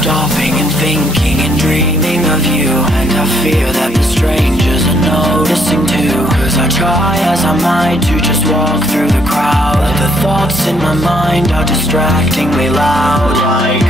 stopping and thinking and dreaming of you And I fear that the strangers are noticing too Cause I try as I might to just walk through the crowd But the thoughts in my mind are distractingly loud Like,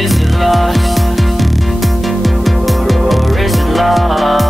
is, it lust? Or, or is it love?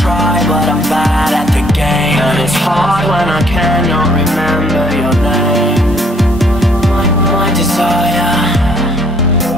try, but I'm bad at the game. And it's hard when I cannot remember your name. My desire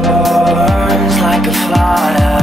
burns like a fire.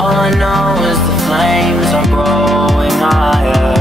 All I know is the flames are growing higher.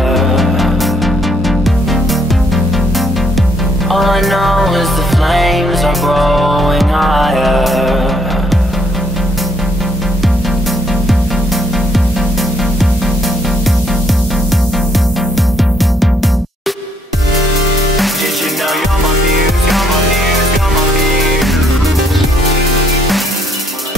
All I know is the flames are growing higher.